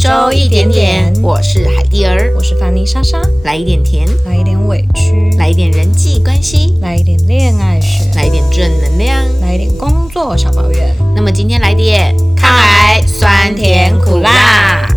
周一点点，我是海蒂儿，我是凡妮莎莎，来一点甜，来一点委屈，来一点人际关系，来一点恋爱学，来一点正能量，来一点工作小抱怨。那么今天来点抗癌酸甜苦辣。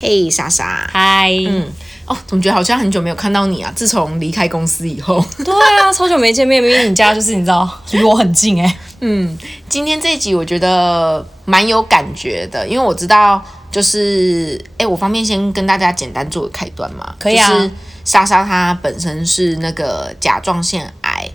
嘿，莎莎，嗨，嗯，哦，总觉得好像很久没有看到你啊？自从离开公司以后，对啊，超久没见面，明明你家就是你知道离我很近哎、嗯，今天这一集我觉得蛮有感觉的，因为我知道，就是，哎，我方便先跟大家简单做个开端嘛？可以啊就是莎莎她本身是那个甲状腺癌，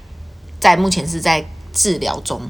在目前是在治疗中，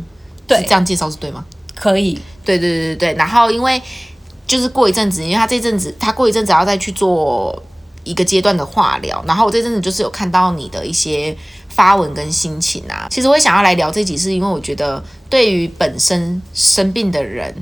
对这样介绍是对吗？可以，对对对对对，然后因为就是过一阵子，因为他这阵子他过一阵子要再去做一个阶段的化疗，然后我这阵子就是有看到你的一些发文跟心情啊。其实我想要来聊这集，是因为我觉得对于本身生病的人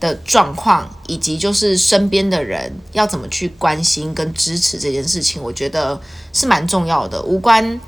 的状况，以及就是身边的人要怎么去关心跟支持这件事情，我觉得是蛮重要的，无关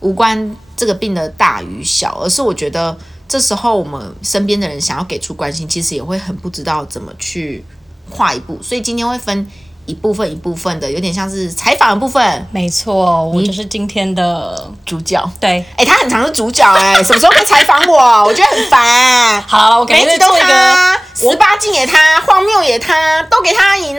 无关这个病的大与小，而是我觉得这时候我们身边的人想要给出关心，其实也会很不知道怎么去跨一步，所以今天会分一部分一部分的，有点像是采访的部分。没错，我就是今天的主角，对。哎、他很常是主角哎、什么时候可以采访我？我觉得很烦。好了，我感每一集都他，十八禁也他，荒谬也他，都给他赢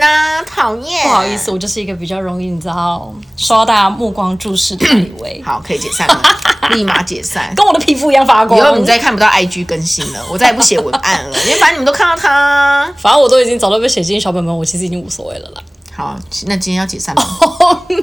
啊！讨厌。不好意思，我就是一个比较容易你知道受到大家目光注视的那一位，好，可以解散了，立马解散。跟我的皮肤一样发光。以后你再看不到 IG 更新了，我再也不写文案了，因为反正你们都看到他。反正我都已经早都被写进小本本，我其实已经无所谓了啦。好，那今天要解散吗？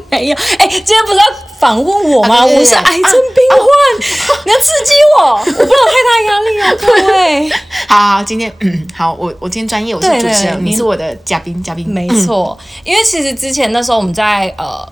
没有，哎、今天不是要访问我吗？我是癌症病患，你要刺激我，我不能太大压力哦，各位。好 好，今天嗯，好，我我今天专业，我是主持人，你是我的嘉宾，嘉宾没错，因为其实之前那时候我们在呃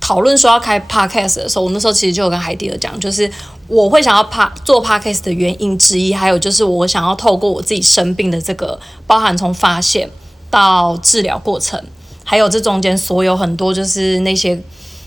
讨论说要开 podcast 的时候，我那时候其实就有跟海蒂尔讲，就是我会想要 pa 做 podcast 的原因之一，还有就是我想要透过我自己生病的这个，包含从发现到治疗过程，还有这中间所有很多就是那些。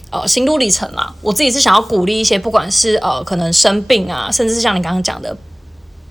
呃，心路历程啦，我自己是想要鼓励一些，不管是呃可能生病啊，甚至是像你刚刚讲的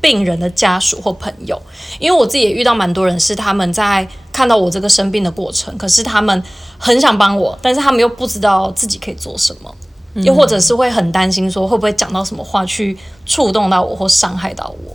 病人的家属或朋友，因为我自己也遇到蛮多人，是他们在看到我这个生病的过程，可是他们很想帮我，但是他们又不知道自己可以做什么，又或者是会很担心说会不会讲到什么话去触动到我或伤害到我。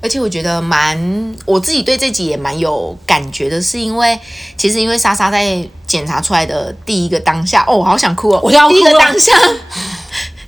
而且我觉得蛮，我自己对这集也蛮有感觉的，是因为其实因为莎莎在检查出来的第一个当下，哦，我好想哭哦，我要哭了第一个当下。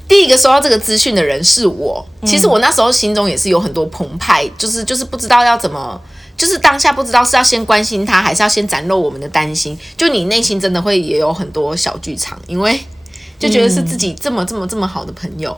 第一个收到这个资讯的人是我，其实我那时候心中也是有很多澎湃，就是就是不知道要怎么，就是当下不知道是要先关心他，还是要先展露我们的担心。就你内心真的会也有很多小剧场，因为就觉得是自己这么这么这么好的朋友，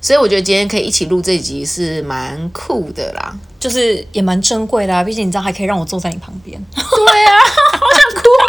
所以我觉得今天可以一起录这集是蛮酷的啦。就是也蛮珍贵的啊，毕竟你知道还可以让我坐在你旁边，对啊，好想哭啊！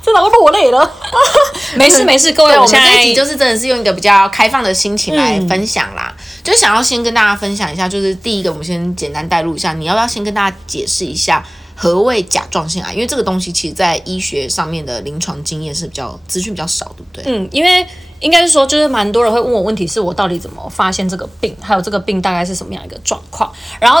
真的我落泪了。没事没事，各位，我们这一集就是真的是用一个比较开放的心情来分享啦，就想要先跟大家分享一下，就是第一个，我们先简单带入一下，你要不要先跟大家解释一下何谓甲状腺癌？因为这个东西其实在医学上面的临床经验是比较资讯比较少，对不对？嗯，因为应该是说，就是蛮多人会问我问题，是我到底怎么发现这个病，还有这个病大概是什么样一个状况。然后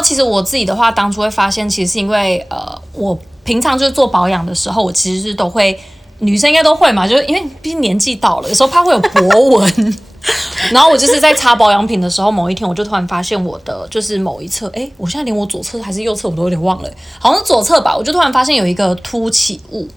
其实我自己的话，当初会发现，其实是因为呃，我平常就是做保养的时候，我其实是都会，女生应该都会嘛，就是因为毕竟年纪到了，有时候怕会有博纹。然后我就是在擦保养品的时候，某一天我就突然发现我的就是某一侧，哎，我现在连我左侧还是右侧我都有点忘了，好像是左侧吧，我就突然发现有一个凸起物。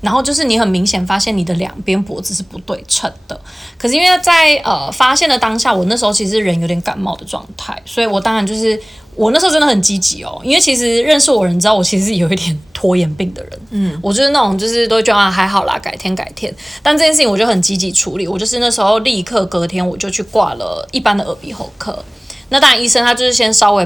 然后就是你很明显发现你的两边脖子是不对称的，可是因为在呃发现的当下，我那时候其实人有点感冒的状态，所以我当然就是我那时候真的很积极哦，因为其实认识我人知道我其实是有一点拖延病的人，嗯，我就是那种就是都会觉得啊还好啦，改天改天，但这件事情我就很积极处理，我就是那时候立刻隔天我就去挂了一般的耳鼻喉科。那当然，医生他就是先稍微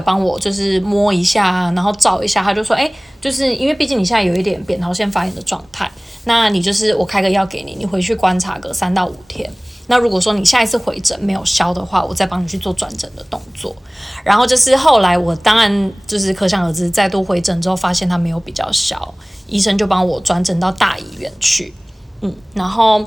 帮我就是摸一下，然后照一下，他就说，哎、就是因为毕竟你现在有一点扁桃腺发炎的状态，那你就是我开个药给你，你回去观察个三到五天。那如果说你下一次回诊没有消的话，我再帮你去做转诊的动作。然后就是后来我当然就是可想而知，再度回诊之后发现它没有比较消，医生就帮我转诊到大医院去。嗯，然后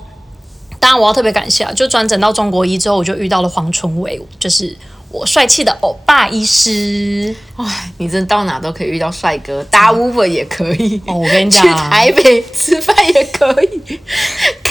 当然我要特别感谢啊，就转诊到中国医之后，我就遇到了黄春伟，就是我帅气的欧巴医师。哇，你真的到哪都可以遇到帅哥，搭 Uber 也可以。哦，我跟你讲去台北吃饭也可以，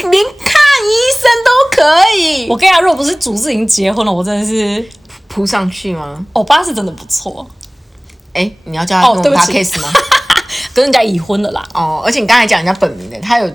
连看医生都可以。我跟你讲，如果不是主持人结婚了，我真的是扑上去吗？欧巴是真的不错。哎，你要叫他跟我对不起 case 吗？跟人家已婚了啦。哦，而且你刚才讲人家本名的，他有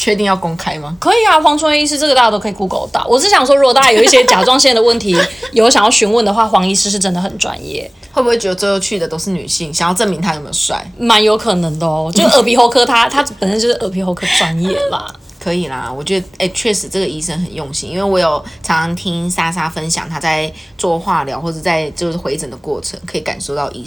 确定要公开吗？可以啊，黄春医师这个大家都可以 Google 到。我是想说，如果大家有一些甲状腺的问题，有想要询问的话，黄医师是真的很专业，会不会觉得最后去的都是女性，想要证明他有没有帅？蛮有可能的哦。就耳鼻喉科他，他本身就是耳鼻喉科专业啦。可以啦，我觉得哎，确实这个医生很用心，因为我有常常听莎莎分享她在做化疗或者在就是回诊的过程，可以感受到医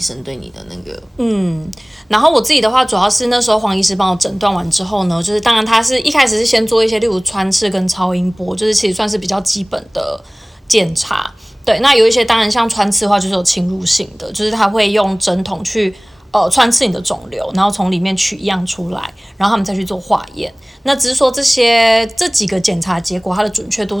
生对你的那个嗯，然后我自己的话，主要是那时候黄医师帮我诊断完之后呢，就是当然他是一开始是先做一些例如穿刺跟超音波，就是其实算是比较基本的检查。对，那有一些当然像穿刺的话，就是有侵入性的，就是他会用针筒去呃穿刺你的肿瘤，然后从里面取样出来，然后他们再去做化验。那只是说这些这几个检查结果，它的准确度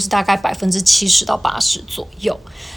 是大概百分之七十到八十左右。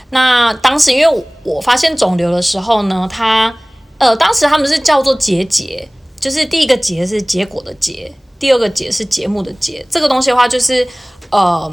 那当时因为我发现肿瘤的时候呢，它呃当时他们是叫做结节，就是第一个结是结果的结，第二个结是节目的节。这个东西的话，就是呃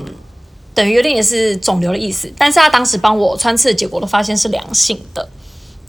等于有点也是肿瘤的意思，但是他当时帮我穿刺的结果都发现是良性的。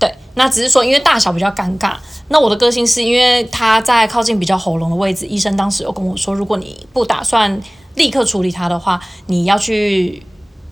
对，那只是说因为大小比较尴尬。那我的个性是因为它在靠近比较喉咙的位置，医生当时有跟我说，如果你不打算立刻处理它的话，你要去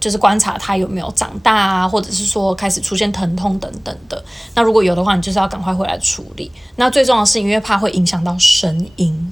就是观察它有没有长大啊，或者是说开始出现疼痛等等的。那如果有的话，你就是要赶快回来处理。那最重要的是因为怕会影响到声音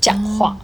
讲话。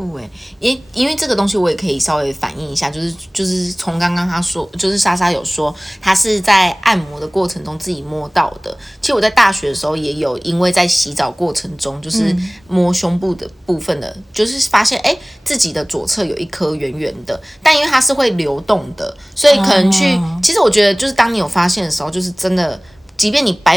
酷诶，因因为这个东西我也可以稍微反映一下，就是就是从刚刚他说，就是莎莎有说他是在按摩的过程中自己摸到的。其实我在大学的时候也有，因为在洗澡过程中就是摸胸部的部分的，就是发现哎自己的左侧有一颗圆圆的，但因为它是会流动的，所以可能去。其实我觉得就是当你有发现的时候，就是真的。即便你白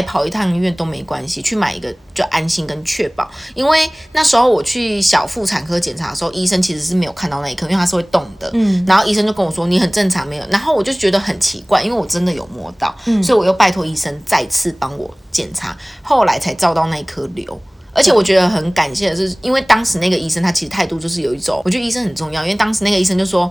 跑一趟医院都没关系，去买一个就安心跟确保。因为那时候我去小妇产科检查的时候，医生其实是没有看到那一颗，因为它是会动的。嗯，然后医生就跟我说你很正常，没有。然后我就觉得很奇怪，因为我真的有摸到，所以我又拜托医生再次帮我检查，后来才照到那一颗瘤。而且我觉得很感谢的是，因为当时那个医生他其实态度就是有一种，我觉得医生很重要，因为当时那个医生就说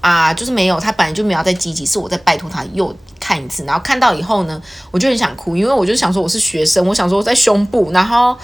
啊，就是没有，他本来就没有再积极，是我在拜托他又看一次，然后看到以后呢，我就很想哭，因为我就想说我是学生，我想说我在胸部，然后。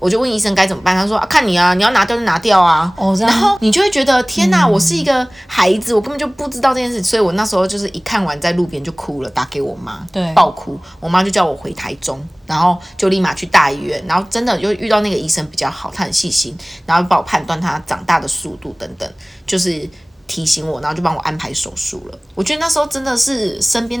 我就问医生该怎么办，他说啊，看你啊，你要拿掉就拿掉啊。哦，然后你就会觉得天哪，我是一个孩子，我根本就不知道这件事，所以我那时候就是一看完在路边就哭了，打给我妈，对，爆哭。我妈就叫我回台中，然后就立马去大医院，然后真的就遇到那个医生比较好，他很细心，然后帮我判断他长大的速度等等，就是。提醒我，然后就帮我安排手术了。我觉得那时候真的是身边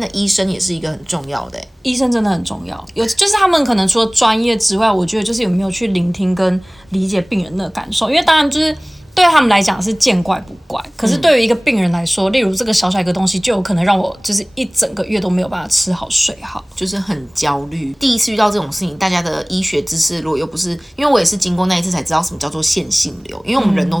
的医生也是一个很重要的，医生真的很重要。有就是他们可能除了专业之外，我觉得就是有没有去聆听跟理解病人的感受。因为当然就是。对他们来讲是见怪不怪，可是对于一个病人来说，例如这个小小一个东西，就有可能让我就是一整个月都没有办法吃好睡好，就是很焦虑。第一次遇到这种事情，大家的医学知识如果又不是，因为我也是经过那一次才知道什么叫做线性瘤，因为我们人都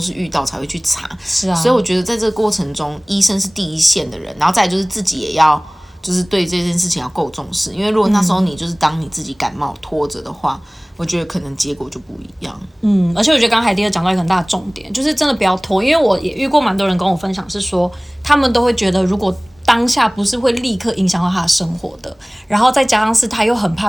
是遇到才会去查，是啊，所以我觉得在这个过程中，医生是第一线的人，然后再就是自己也要就是对这件事情要够重视，因为如果那时候你就是当你自己感冒拖着的话。我觉得可能结果就不一样。嗯，而且我觉得刚刚海迪讲到一个很大的重点，就是真的不要拖，因为我也遇过蛮多人跟我分享，是说他们都会觉得，如果当下不是会立刻影响到他的生活的，然后再加上是他又很怕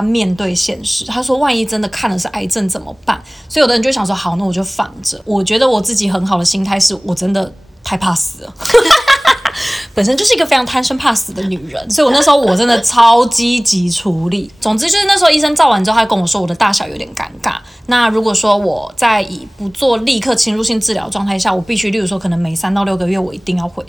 面对现实，他说万一真的看的是癌症怎么办？所以有的人就想说，好，那我就放着。我觉得我自己很好的心态是我真的太怕死了。本身就是一个非常贪生怕死的女人，所以我那时候我真的超积极处理。总之就是那时候医生照完之后，他跟我说我的大小有点尴尬。那如果说我在以不做立刻侵入性治疗状态下，我必须例如说可能每三到六个月我一定要回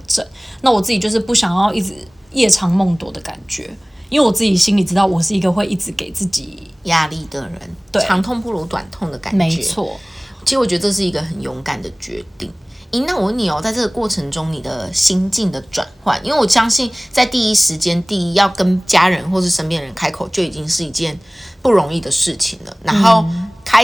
诊。那我自己就是不想要一直夜长梦多的感觉，因为我自己心里知道我是一个会一直给自己压力的人。对，长痛不如短痛的感觉。没错，其实我觉得这是一个很勇敢的决定。咦，那我问你哦，在这个过程中，你的心境的转换，因为我相信，在第一时间，第一要跟家人或是身边人开口，就已经是一件不容易的事情了。然后开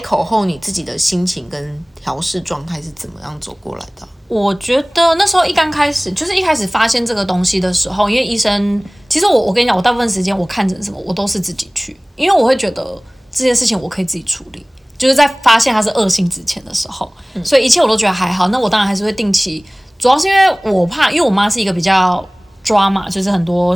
口后，你自己的心情跟调试状态是怎么样走过来的？我觉得那时候一刚开始，就是一开始发现这个东西的时候，因为医生。其其实我我跟你讲，我大部分时间我看诊什么，我都是自己去，因为我会觉得这件事情我可以自己处理。就是在发现它是恶性之前的时候，所以一切我都觉得还好。那我当然还是会定期，主要是因为我怕，因为我妈是一个比较抓嘛，就是很多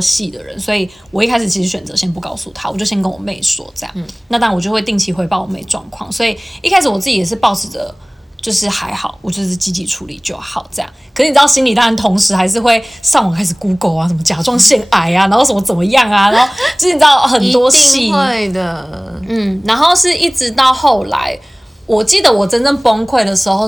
戏的人，所以我一开始其实选择先不告诉她，我就先跟我妹说这样。那当然我就会定期回报我妹状况，所以一开始我自己也是保持着。就是还好，我就是积极处理就好，这样。可是你知道，心里当然同时还是会上网开始 Google 啊，什么甲状腺癌啊，然后什么怎么样啊，然后就是你知道很多戏，会的，嗯。然后是一直到后来，我记得我真正崩溃的时候，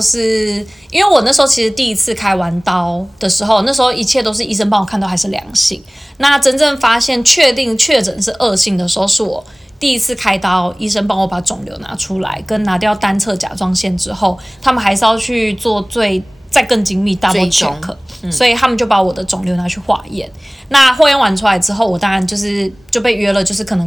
是因为我那时候其实第一次开完刀的时候，那时候一切都是医生帮我看到还是良性。那真正发现确定确诊是恶性的时候，是我。第一次开刀，医生帮我把肿瘤拿出来，跟拿掉单侧甲状腺之后，他们还是要去做最再更精密 double check，所以他们就把我的肿瘤拿去化验。那化验完出来之后，我当然就是就被约了，就是可能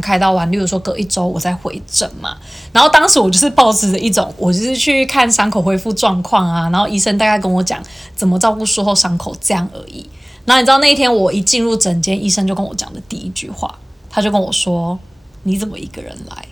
开刀完，例如说隔一周我再回诊嘛。然后当时我就是抱持着一种，我就是去看伤口恢复状况啊，然后医生大概跟我讲怎么照顾术后伤口这样而已。然后你知道那一天我一进入诊间，医生就跟我讲的第一句话，他就跟我说。你怎么一个人来？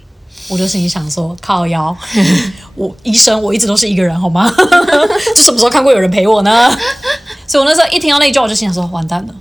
我就心里想说，靠腰，我医生，我一直都是一个人，好吗？这什么时候看过有人陪我呢？所以我那时候一听到那句，我就心想说，完蛋了，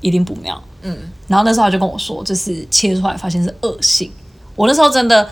一定不妙。嗯，然后那时候他就跟我说，就是切出来发现是恶性。我那时候真的，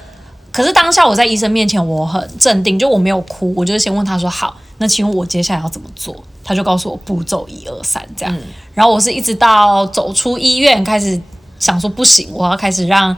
可是当下我在医生面前，我很镇定，就我没有哭，我就先问他说，好，那请问我接下来要怎么做？他就告诉我步骤一二三这样。然后我是一直到走出医院开始想说，不行，我要开始让。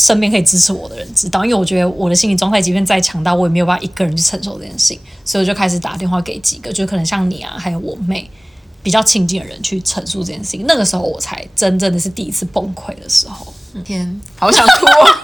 身边可以支持我的人知道，因为我觉得我的心理状态即便再强大，我也没有办法一个人去承受这件事情，所以我就开始打电话给几个，就可能像你啊，还有我妹比较亲近的人去陈述这件事情。那个时候我才真正的是第一次崩溃的时候。天，好想哭啊！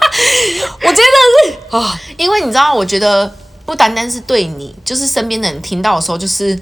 我真的是啊，因为你知道，我觉得不单单是对你，就是身边的人听到的时候，就是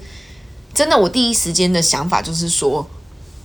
真的，我第一时间的想法就是说，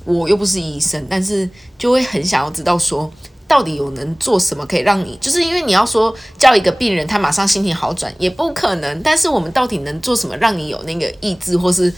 我又不是医生，但是就会很想要知道说。到底有能做什么可以让你，就是因为你要说叫一个病人他马上心情好转也不可能，但是我们到底能做什么让你有那个意志，或是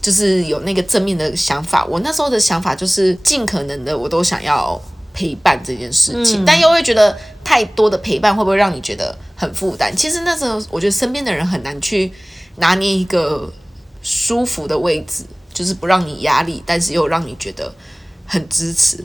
就是有那个正面的想法？我那时候的想法就是尽可能的我都想要陪伴这件事情，但又会觉得太多的陪伴会不会让你觉得很负担？其实那时候我觉得身边的人很难去拿捏一个舒服的位置，就是不让你压力，但是又让你觉得很支持。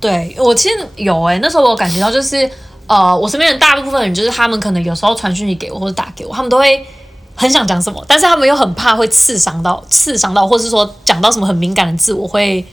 对我其实有哎，那时候我感觉到就是，呃，我身边的大部分人就是他们可能有时候传讯息给我或者打给我，他们都会很想讲什么，但是他们又很怕会刺伤到刺伤到，或是说讲到什么很敏感的字，我会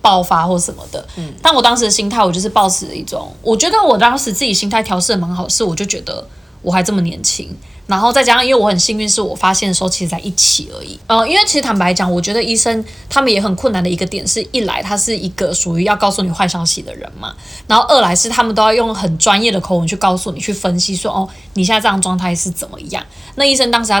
爆发或什么的。嗯，但我当时的心态，我就是抱持一种，我觉得我当时自己心态调试的蛮好，是我就觉得我还这么年轻。然后再加上，因为我很幸运，是我发现的时候其实在一起而已。呃，因为其实坦白讲，我觉得医生他们也很困难的一个点是，一来他是一个属于要告诉你坏消息的人嘛，然后二来是他们都要用很专业的口吻去告诉你，去分析说，哦，你现在这样状态是怎么样？那医生当时他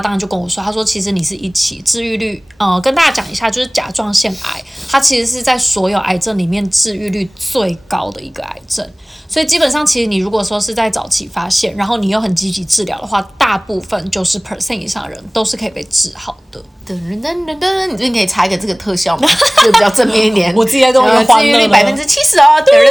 当然就跟我说，他说其实你是一起治愈率，呃，跟大家讲一下，就是甲状腺癌，它其实是在所有癌症里面治愈率最高的一个癌症。所以基本上，其实你如果说是在早期发现，然后你又很积极治疗的话，大部分九十 percent 以上的人都是可以被治好的。噔噔噔噔噔，你这边可以插一个这个特效吗？就 比较正面一点。我自己在用治愈率百分之七十哦。噔噔噔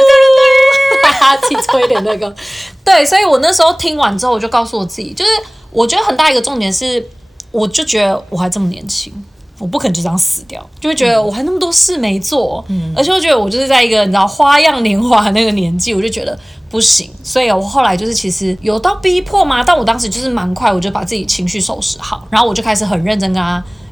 噔，哈哈，自己吹点那个。对，所以我那时候听完之后，我就告诉我自己，就是我觉得很大一个重点是，我就觉得我还这么年轻。我不可能就这样死掉，就会觉得我还那么多事没做，嗯，而且我觉得我就是在一个你知道花样年华那个年纪，我就觉得不行，所以我后来就是其实有到逼迫吗？但我当时就是蛮快，我就把自己情绪收拾好，然后我就开始很认真跟他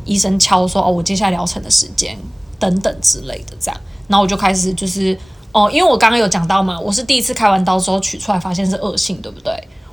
医生敲说哦，我接下来疗程的时间等等之类的这样，然后我就开始就是哦，因为我刚刚有讲到嘛，我是第一次开完刀之后取出来发现是恶性，对不对？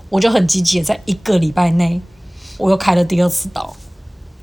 我就很积极的在一个礼拜内，我又开了第二次刀。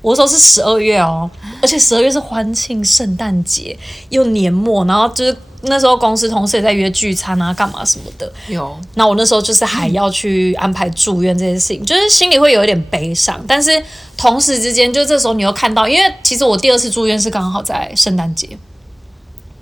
我说是十二月哦，而且十二月是欢庆圣诞节，又年末，然后就是那时候公司同事也在约聚餐啊，干嘛什么的。有。那我那时候就是还要去安排住院这件事情，就是心里会有一点悲伤。但是同时之间，就这时候你又看到，因为其实我第二次住院是刚好在圣诞节，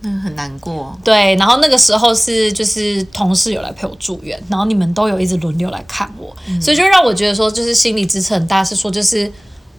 那很难过。对，然后那个时候是就是同事有来陪我住院，然后你们都有一直轮流来看我，所以就让我觉得说，就是心理支撑很大，是说就是。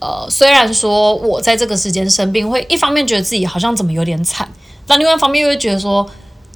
呃，虽然说我在这个时间生病，会一方面觉得自己好像怎么有点惨，但另外一方面又会觉得说，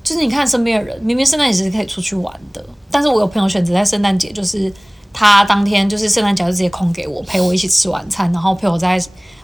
就是你看身边的人，明明圣诞节是可以出去玩的，但是我有朋友选择在圣诞节，就是他当天就是圣诞节就直接空给我，陪我一起吃晚餐，然后陪我在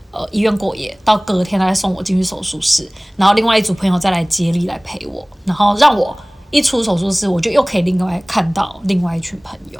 呃医院过夜，到隔天他再送我进去手术室，然后另外一组朋友再来接力来陪我，然后让我一出手术室，我就又可以另外看到另外一群朋友。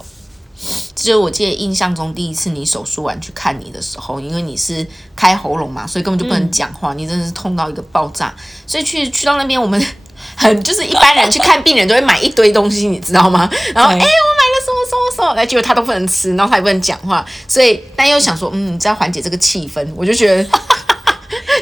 这就是我记得印象中第一次你手术完去看你的时候，因为你是开喉咙嘛，所以根本就不能讲话，你真的是痛到一个爆炸。所以去去到那边，我们 很就是一般人去看病人都会买一堆东西，你知道吗？然后哎、对我买了什么什么什么，哎，结果他都不能吃，然后他也不能讲话，所以但又想说，嗯，这样缓解这个气氛，我就觉得。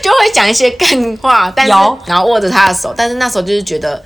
就会讲一些干话，但是有然后握着他的手，但是那时候就是觉得，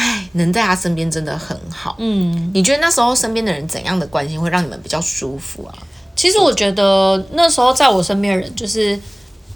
唉，能在他身边真的很好。嗯，你觉得那时候身边的人怎样的关心会让你们比较舒服啊？其实我觉得那时候在我身边的人，就是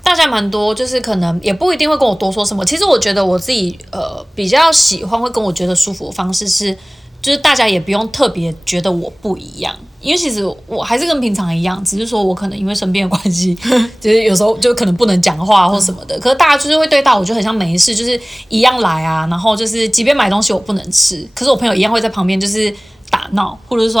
大家蛮多，就是可能也不一定会跟我多说什么。其实我觉得我自己呃比较喜欢会跟我觉得舒服的方式是，就是大家也不用特别觉得我不一样，因为其实我还是跟平常一样，只是说我可能因为生病的关系，就是有时候就可能不能讲话或什么的。可是大家就是会对到我就很像没事，就是一样来啊，然后就是即便买东西我不能吃，可是我朋友一样会在旁边就是。打闹，或者是说，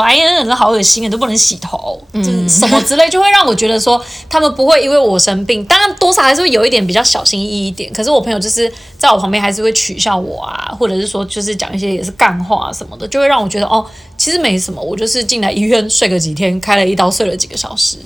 哎呀，那人好恶心啊，都不能洗头，就是什么之类，就会让我觉得说，他们不会因为我生病，当然多少还是会有一点比较小心翼翼一点。可是我朋友就是在我旁边，还是会取笑我啊，或者是说，就是讲一些也是干话什么的，就会让我觉得哦，其实没什么，我就是进来医院睡个几天，开了一刀睡了几个小时，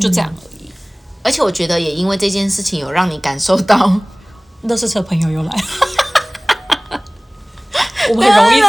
就这样而已。而且我觉得也因为这件事情，有让你感受到，乐视车朋友又来，我们很容易在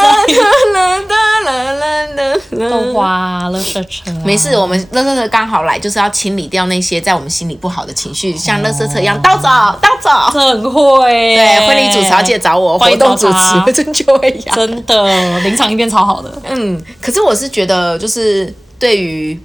豆花乐色车、啊，没事，我们乐色车刚好来，就是要清理掉那些在我们心里不好的情绪，像乐色车一样倒走倒走。很会耶，对，婚礼主持要记得找我，活动主持 真就会呀。真的临场应变超好的。嗯，可是我是觉得，就是对于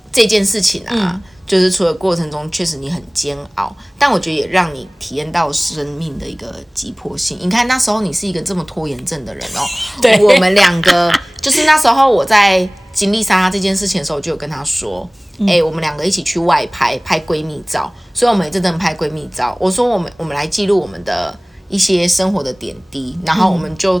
这件事情啊，就是除了过程中确实你很煎熬，但我觉得也让你体验到生命的一个急迫性。你看那时候你是一个这么拖延症的人哦，对我们两个就是那时候我在经历莎莎这件事情的时候，就有跟她说。哎、我们两个一起去外拍拍闺蜜照，所以我们也真的拍闺蜜照。我说我们我们来记录我们的一些生活的点滴，然后我们就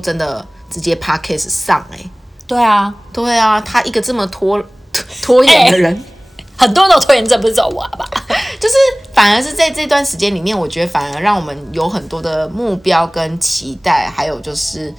真的直接 podcast 上哎、对啊，对啊，他一个这么拖 拖延的人，很多人都拖延症，不是只有我吧？就是反而是在这段时间里面，我觉得反而让我们有很多的目标跟期待，还有就是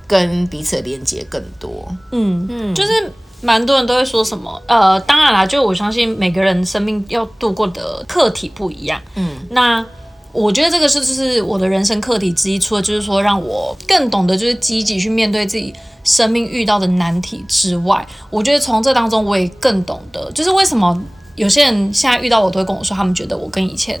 跟彼此的连接更多。嗯嗯，就是蛮多人都会说什么，呃，当然啦，就我相信每个人生命要度过的课题不一样，嗯，那。我觉得这个是就是我的人生课题之一，除了就是说让我更懂得就是积极去面对自己生命遇到的难题之外，我觉得从这当中我也更懂得，就是为什么有些人现在遇到我都会跟我说，他们觉得我跟以前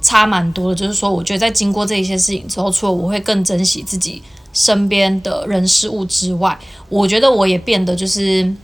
差蛮多的，就是说我觉得在经过这一些事情之后，除了我会更珍惜自己身边的人事物之外，我觉得我也变得就是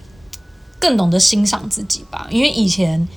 更懂得欣赏自己吧，因为以前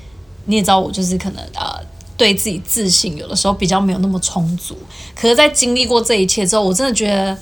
你也知道我就是可能呃。对自己自信有的时候比较没有那么充足，可是，在经历过这一切之后，我真的觉得，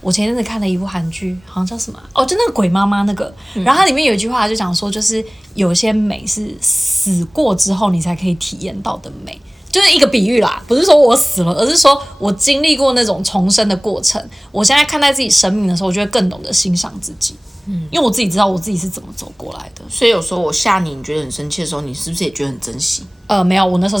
我前阵子看了一部韩剧，好像叫什么啊？哦，就那个鬼妈妈那个，然后它里面有一句话就讲说，就是有些美是死过之后你才可以体验到的美，就是一个比喻啦，不是说我死了，而是说我经历过那种重生的过程，我现在看待自己生命的时候，我就会更懂得欣赏自己，嗯，因为我自己知道我自己是怎么走过来的。所以有时候我吓你，你觉得很生气的时候，你是不是也觉得很珍惜？呃，没有，我那时候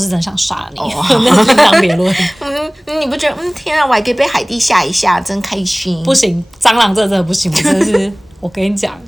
是真想杀你，哦 那是另当别论。嗯，你不觉得？嗯，天啊，我还可以被海蒂吓一吓，真开心。不行，蟑螂这个真的不行，我真的是，我跟你讲，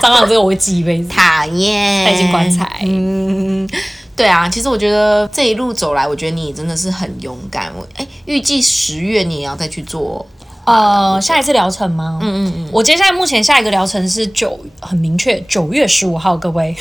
蟑螂这个我会记一辈子，讨厌，带进棺材。嗯，对啊，其实我觉得这一路走来，我觉得你真的是很勇敢。我哎，预计十月你也要再去做，呃，下一次疗程吗？嗯嗯嗯。我接下来目前下一个疗程是九，很明确，九月十五号，各位，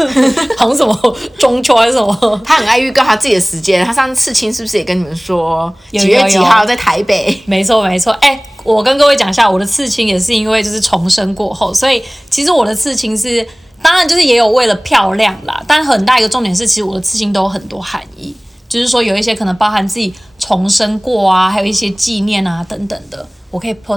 好像什么中秋还是什么？他很爱预告他自己的时间。他上次刺青是不是也跟你们说有几月几号在台北？没错没错，哎、我跟各位讲一下，我的刺青也是因为就是重生过后，所以其实我的刺青是，当然就是也有为了漂亮啦，但很大一个重点是，其实我的刺青都有很多含义，就是说有一些可能包含自己重生过啊，还有一些纪念啊等等的，我可以 po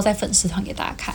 在粉丝团给大家看。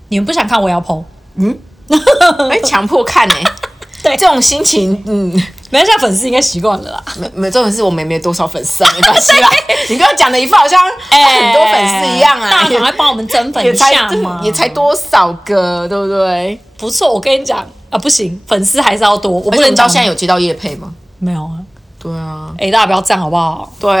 你们不想看，我也要 po。哎，强迫看呢、对这种心情，嗯，没关系，粉丝应该习惯了啦。没没，重点是我们也没多少粉丝啊，没关系啦。你刚刚讲的一副好像很多粉丝一样啊，大家赶快帮我们增粉一也才下嘛！也才多少个，对不对？不错，我跟你讲啊，不行，粉丝还是要多，我不能讲现在有接到叶配吗？没有啊。对啊，哎、大家不要这样好不好？对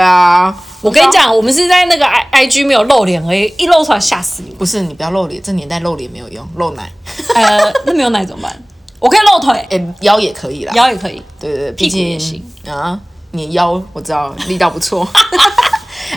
啊。我跟你讲，我们是在那个 i i g 没有露脸而已，一露出来吓死你。不是你不要露脸，这年代露脸没有用，露奶，呃，那没有奶怎么办？我可以露腿，哎、腰也可以啦。腰也可以。对对对，屁毕竟股也行啊，你的腰我知道力道不错。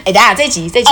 哎、等一下这集这集、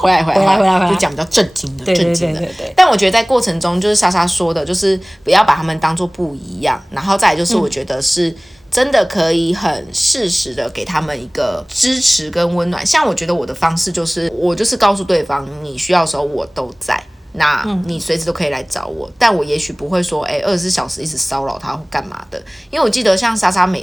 回来回来回来回来就讲比较正经的，对对正经的。对对对但我觉得在过程中，就是莎莎说的，就是不要把他们当做不一样，然后再来就是我觉得是。真的可以很适时的给他们一个支持跟温暖，像我觉得我的方式就是，我就是告诉对方你需要的时候我都在，那你随时都可以来找我，但我也许不会说，哎、二十四小时一直骚扰他或干嘛的，因为我记得像莎莎每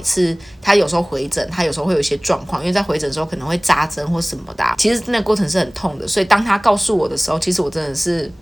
次她有时候回诊，她有时候会有一些状况，因为在回诊的时候可能会扎针或什么的、其实那过程是很痛的，所以当她告诉我的时候，其实我真的是。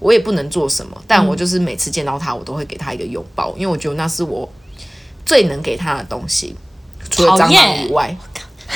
我也不能做什么，但我就是每次见到她，我都会给她一个拥抱，因为我觉得那是我最能给他的东西，除了蟑螂以外，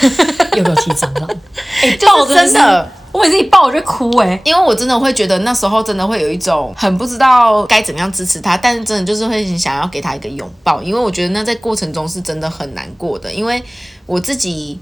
又给我提蟑螂，哎、就是抱真的。我每次一抱我就哭哎、因为我真的会觉得那时候真的会有一种很不知道该怎么样支持他，但是真的就是会很想要给他一个拥抱，因为我觉得那在过程中是真的很难过的，因为我自己。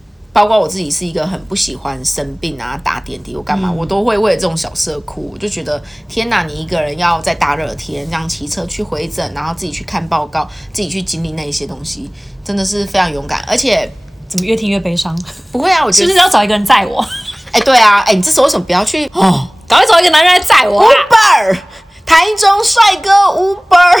包括我自己是一个很不喜欢生病啊、打点滴我干嘛，我都会为了这种小事而哭。我就觉得天哪，你一个人要在大热天这样骑车去回诊，然后自己去看报告，自己去经历那一些东西，真的是非常勇敢。而且怎么越听越悲伤？不会啊，我觉得是不是要找一个人载我？哎、对啊，哎、你这时候为什么不要去哦赶快找一个男人来载我、啊！Uber？台中帅哥 Uber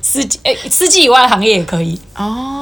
司机哎、司机以外的行业也可以，哦，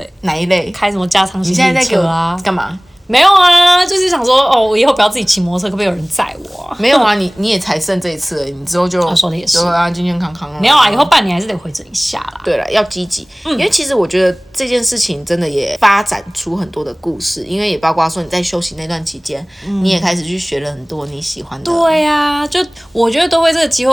对，哪一类？开什么加长你型现在在给我车啊？干嘛？没有啊，就是想说哦，我以后不要自己骑摩托车，可不可以有人载我、啊？没有啊，你你也才剩这一次而已，你之后就啊说得也是对啊，健健康康没有啊，以后半年还是得回诊一下啦。对了，要积极，因为其实我觉得这件事情真的也发展出很多的故事，因为也包括说你在休息那段期间，你也开始去学了很多你喜欢的。对呀、就我觉得多亏这个机会，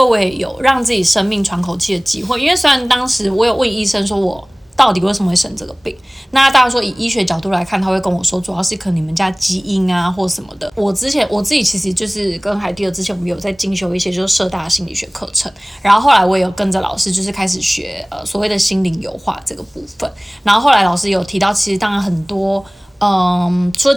我也有让自己生命喘口气的机会。因为虽然当时我有问医生说我到底为什么会生这个病，那大家说以医学角度来看，他会跟我说主要是可能你们家基因啊或什么的。我之前我自己其实就是跟海蒂尔之前我们有在进修一些就是社大心理学课程，然后后来我也有跟着老师就是开始学呃所谓的心灵油画这个部分，然后后来老师有提到，其实当然很多。嗯，除了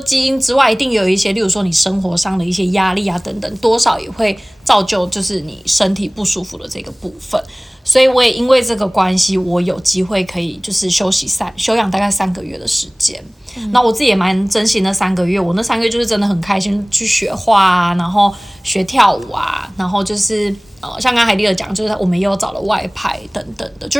基因之外，一定有一些，例如说你生活上的一些压力啊等等，多少也会造就就是你身体不舒服的这个部分。所以我也因为这个关系，我有机会可以就是休息三休养大概三个月的时间。那我自己也蛮珍惜那三个月，我那三个月就是真的很开心，去学画啊，然后学跳舞啊，然后就是呃，像刚刚海蒂尔讲，就是我们也有找了外拍等等的，就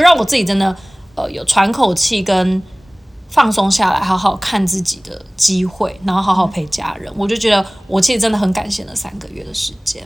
让我自己真的呃有喘口气跟放松下来，好好看自己的机会，然后好好陪家人。我就觉得我其实真的很感谢那三个月的时间。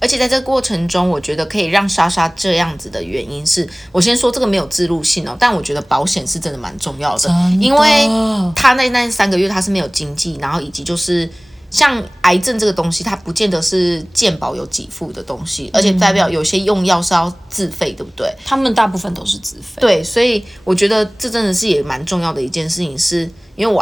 而且在这个过程中，我觉得可以让莎莎这样子的原因是，我先说这个没有自入性哦，但我觉得保险是真的蛮重要的，因为他那那三个月他是没有经济，然后以及就是像癌症这个东西，它不见得是健保有给付的东西，而且代表有些用药是要自费，对不对？他们大部分都是自费，对，所以我觉得这真的是也蛮重要的一件事情是，因为我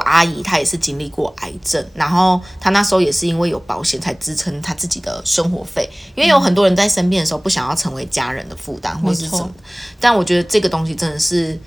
阿姨她也是经历过癌症，然后她那时候也是因为有保险才支撑她自己的生活费，因为有很多人在生病的时候不想要成为家人的负担或是什么，但我觉得这个东西真的是。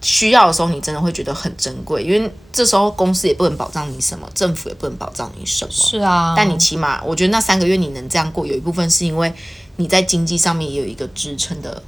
需要的时候，你真的会觉得很珍贵，因为这时候公司也不能保障你什么，政府也不能保障你什么。是啊，但你起码，我觉得那三个月你能这样过，有一部分是因为你在经济上面也有一个支撑的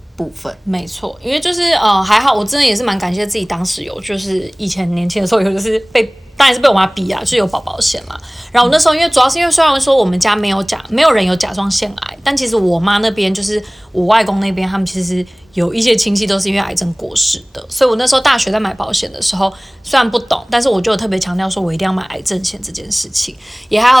部分。没错，因为就是呃还好，我真的也是蛮感谢自己当时有，就是以前年轻的时候有就是被。当然是被我妈逼啊，就是有保保险嘛。然后那时候因为主要是因为虽然说我们家没有甲，没有人有甲状腺癌，但其实我妈那边就是我外公那边，他们其实有一些亲戚都是因为癌症过世的。所以我那时候大学在买保险的时候，虽然不懂，但是我就特别强调说我一定要买癌症险这件事情。也还好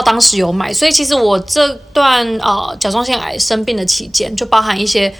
当时有买，所以其实我这段呃甲状腺癌生病的期间，就包含一些。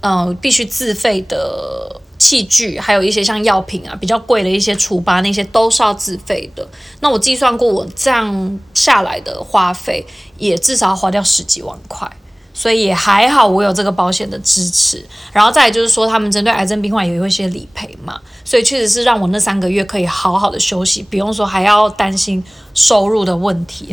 呃，必须自费的器具，还有一些像药品啊，比较贵的一些除疤那些都是要自费的。那我计算过，我这样下来的花费也至少要花掉十几万块。所以也还好，我有这个保险的支持。然后再来就是说，他们针对癌症病患也有一些理赔嘛，所以确实是让我那三个月可以好好的休息，不用说还要担心收入的问题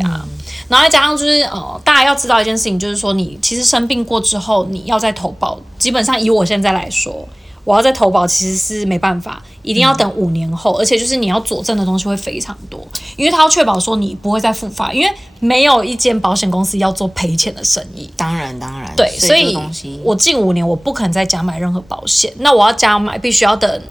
啊。然后再加上就是呃，大家要知道一件事情，就是说你其实生病过之后，你要再投保，基本上以我现在来说。我要再投保其实是没办法，一定要等五年后，而且就是你要佐证的东西会非常多，因为他要确保说你不会再复发，因为没有一间保险公司要做赔钱的生意。当然当然，对，所以我近五年我不可能再加买任何保险，那我要加买必须要等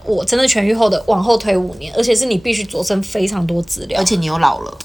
我真的痊愈后的往后推五年，而且是你必须佐证非常多资料。而，且你又老了，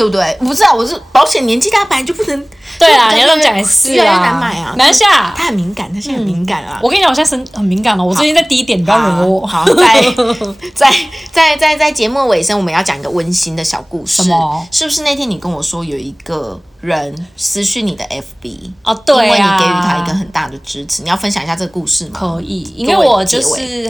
对不对？我不知道，我是保险年纪大本来就不能，对啊，你要这就越么讲也是越来越啊，难买啊，难下。他很敏感，他现在很敏感啊。我跟你讲，我现在身很敏感哦，我最近在低点，你不要惹我。好，好在 在在在在节目尾声，我们要讲一个温馨的小故事。什么是不是那天你跟我说有一个人私讯你的 FB？哦，对因为你啊，给予他一个很大的支持，你要分享一下这个故事吗？可以，因为我就是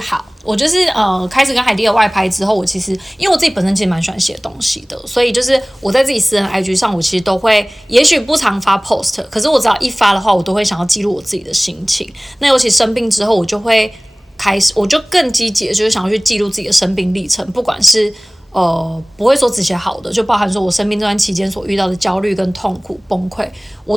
好，我就是呃，开始跟海蒂的外拍之后，我其实因为我自己本身其实蛮喜欢写东西的，所以就是我在自己私人 IG 上，我其实都会，也许不常发 post，可是我只要一发的话，我都会想要记录我自己的心情。那尤其生病之后，我就会开始，我就更积极的，就是想要去记录自己的生病历程，不管是。呃，不会说只写好的，就包含说我生病这段期间所遇到的焦虑跟痛苦、崩溃，我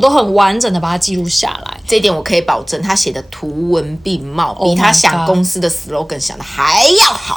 都很完整的把它记录下来。这一点我可以保证，他写的图文并茂，Oh 比他想公司的 slogan 想的还要好，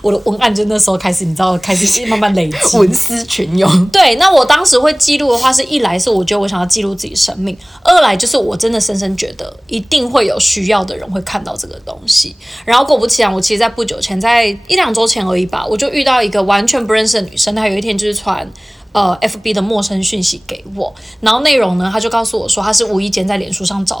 我的文案就那时候开始，你知道，开始慢慢累积。文思泉涌。对，那我当时会记录的话，是一来是我觉得我想要记录自己生命，二来就是我真的深深觉得一定会有需要的人会看到这个东西。然后果不其然，我其实在不久前，在一两周前而已吧，我就遇到一个完全不认识的女生，她有一天就是传。呃，FB 的陌生讯息给我，然后内容呢，他就告诉我说，他是无意间在脸书上找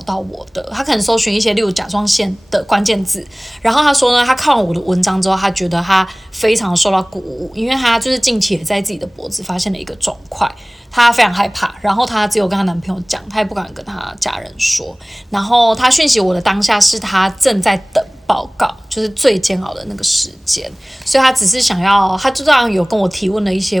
到我的，他可能搜寻一些例如甲状腺的关键字，然后他说呢，他看完我的文章之后，他觉得他非常受到鼓舞，因为他就是近期也在自己的脖子发现了一个肿块，她非常害怕，然后她只有跟她男朋友讲，她也不敢跟她家人说。然后她讯息我的当下是她正在等报告，就是最煎熬的那个时间，所以她只是想要，她就这样有跟我提问了一些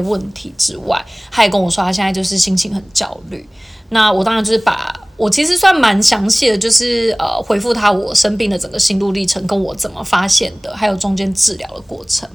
问题之外，她也跟我说她现在就是心情很焦虑。那我当然就是把我其实算蛮详细的，就是呃回复她我生病的整个心路历程，跟我怎么发现的，还有中间治疗的过程。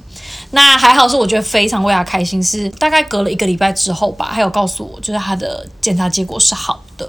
那还好是我觉得非常为他开心，是大概隔了一个礼拜之后吧，还有告诉我就是他的检查结果是好的，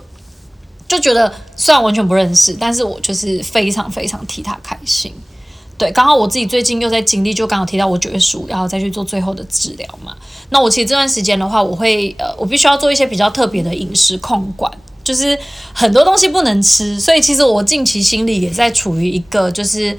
就觉得虽然完全不认识，但是我就是非常非常替他开心。对，刚好我自己最近又在经历，就刚好提到我九月十五要再去做最后的治疗嘛。那我其实这段时间的话，我会呃，我必须要做一些比较特别的饮食控管，就是很多东西不能吃，所以其实我近期心里也在处于一个就是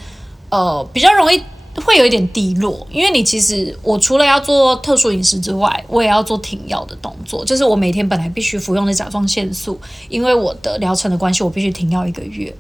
呃比较容易会有一点低落，因为你其实我除了要做特殊饮食之外，我也要做停药的动作，就是我每天本来必须服用的甲状腺素，因为我的疗程的关系，我必须停药一个月。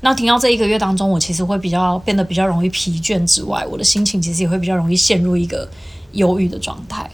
那停药这一个月当中，我其实会比较变得比较容易疲倦之外，我的心情其实也会比较容易陷入一个忧郁的状态。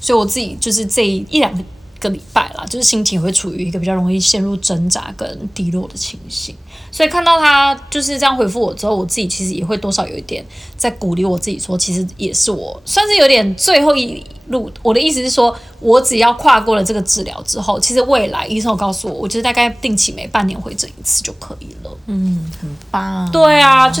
所以我自己就是这一两个礼拜啦，就是心情会处于一个比较容易陷入挣扎跟低落的情形。所以看到他就是这样回复我之后，我自己其实也会多少有一点在鼓励我自己说，其实也是我算是有点最后一路。我的意思是说，我只要跨过了这个治疗之后，其实未来医生有告诉我，我就是大概定期每半年回诊一次就可以了。嗯很棒。对啊，就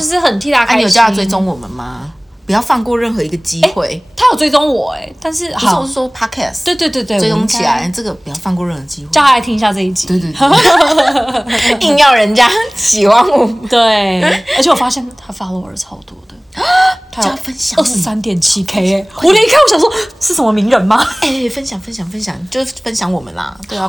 是很替他啊，开心。你有叫他追踪我们吗？不要放过任何一个机会。他有追踪我哎、但是不是，好我是，说 podcast，对对对对，追踪起来，这个不要放过任何机会。叫他来听一下这一集。对对对，硬要人家喜欢我，对，而且我发现他 follower 超多的，他要分享二十三点七 K 哎，我连一看我想说是什么名人吗？哎、分享分享分享，就是分享我们啦，对啊，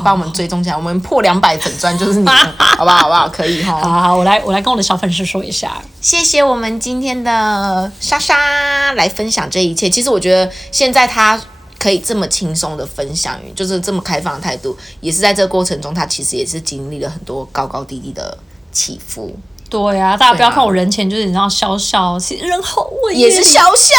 帮我们追踪起来，我们破两百粉钻就是你，好不好？好不好？可以哈。好好，我来我来跟我的小粉丝说一下，谢谢我们今天的莎莎来分享这一切。其实我觉得现在她可以这么轻松的分享，就是这么开放的态度，也是在这个过程中，她其实也是经历了很多高高低低的起伏，对啊，大家不要看我人前就是你知道笑笑，其实人后我也是小小。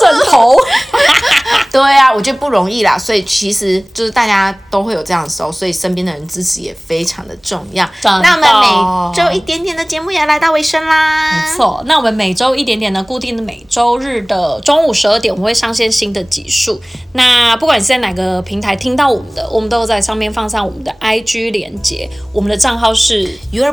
枕头。对啊，我觉得不容易啦，所以其实就是大家都会有这样的时候，所以身边的人支持也非常的重要。那我们每周一点点的节目也来到尾声啦，没错，那我们每周一点点呢，固定的每周日的中午十二点，我们会上线新的集数。那不管你是在哪个平台听到我们的，我们都在上面放上我们的 IG 连接，我们的账号是，Your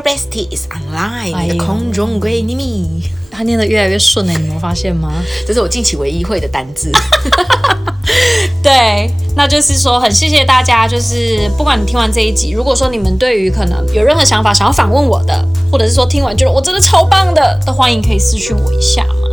bestie is online，、空中闺蜜，它念的越来越顺了，你有没有发现吗？这是我近期唯一会的单字。对，那就是说很谢谢大家，就是不管你听完这一集，如果说你们对于可能有任何想法想要反问我的，或者是说听完觉得我真的超棒的，都欢迎可以私讯我一下嘛。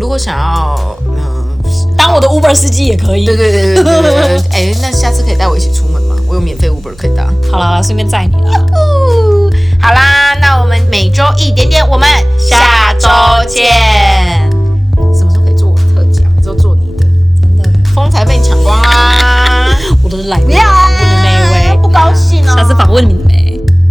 如果想要，嗯、当我的 Uber 司机也可以。对对对对对对对，哎、那下次可以带我一起出门吗？我有免费 Uber 可以搭。好啦，顺便载你啦。好啦，那我们每周一点点，我们下周见。